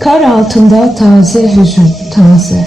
Kar altında taze hüzün, taze.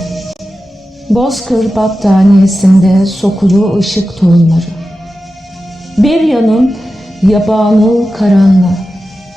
Bozkır battaniyesinde sokulu ışık tohumları. Bir yanın yabanıl karanlığı,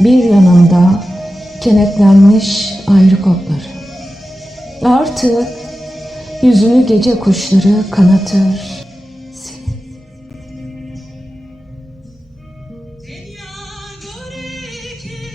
bir yanında kenetlenmiş ayrık otları. Artık yüzünü gece kuşları kanatır.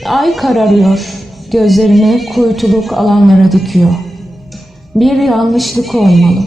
Ay kararıyor, gözlerini kuytuluk alanlara dikiyor. Bir yanlışlık olmalı.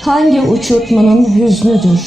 Hangi uçurtmanın hüznüdür?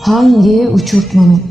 Hangi uçurtmanın?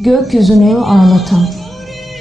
Gökyüzünü ağlatan.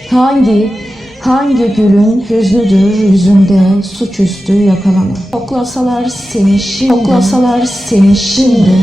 Hangi, hangi gülün hüznüdür yüzünde suçüstü yakalanan? Koklasalar seni şimdi, koklasalar seni şimdi,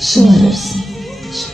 şımarırsın,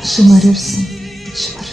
şımarırsın, şımarırsın.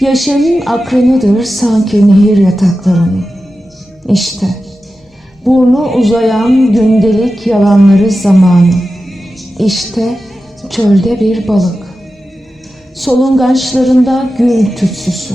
Yaşamın akranıdır sanki nehir yataklarının. İşte burnu uzayan gündelik yalanları zamanı. İşte çölde bir balık. Solungaçlarında gül tütsüsü.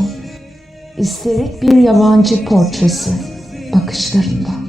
İsterik bir yabancı portresi bakışlarında.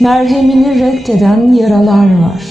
Merhemini reddeden yaralar var.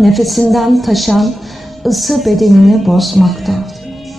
Nefesinden taşan ısı bedenini bozmakta.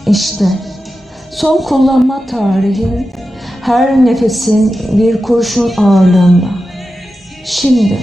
İşte son kullanma tarihin her nefesin bir kurşun ağırlığında. Şimdi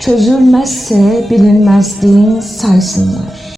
çözülmezse bilinmezliğin saysınlar.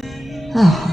Ah.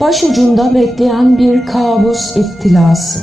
Başucunda bekleyen bir kabus iptilası.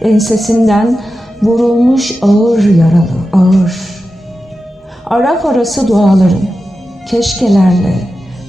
Ensesinden vurulmuş ağır yaralı, ağır. Araf arası duaların, keşkelerle,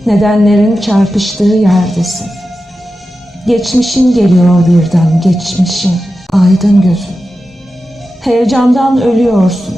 nedenlerin çarpıştığı yerdesin. Geçmişin geliyor birden, geçmişin, aydın gözün. Heyecandan ölüyorsun.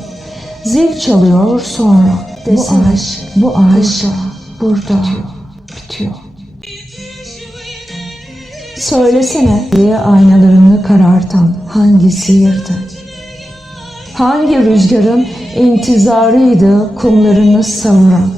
Zil çalıyor sonra. Desene, bu aşk, bu aşk burada, bitiyor. bitiyor. Söylesene diye aynalarını karartan hangi sihirdi? Hangi rüzgarın intizarıydı kumlarını savuran?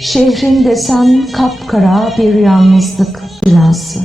Şehrin desen kapkara bir yalnızlık binası.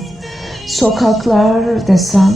Sokaklar desen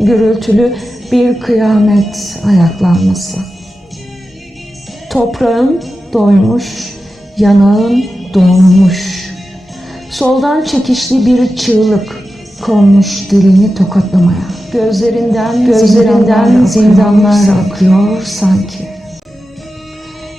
gürültülü bir kıyamet ayaklanması. Toprağın doymuş, yanağın donmuş. Soldan çekişli bir çığlık konmuş dilini tokatlamaya. Gözlerinden, gözlerinden zindanlar akıyor sanki.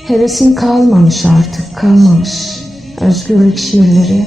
Hevesin kalmamış artık, kalmamış. Özgürlük şiirleri,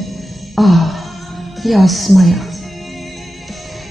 ah, yazmaya.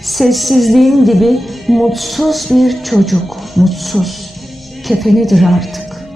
Sessizliğin gibi mutsuz bir çocuk, mutsuz. Kefenidir artık.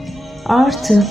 Artık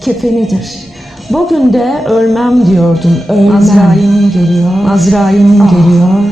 kefenidir. Bugün de ölmem diyordun, ölmem. Azrail'in geliyor, Azrail'in geliyor.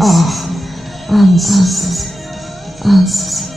Ansız, ansız, ansız.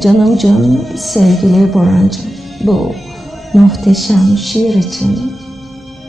Canımcığım, sevgili Borancığım, bu muhteşem şiir için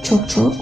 çok çok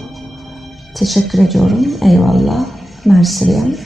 teşekkür ediyorum. Eyvallah, Mersiyen.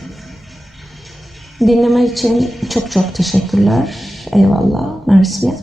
Dinleme için çok çok teşekkürler. Eyvallah, Mersiyen.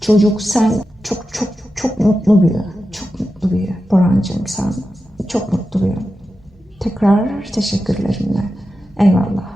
Çocuk sen çok çok çok mutlu büyü. Çok mutlu büyü. Borancığım sen çok mutlu büyü. Tekrar teşekkürlerimle. Eyvallah.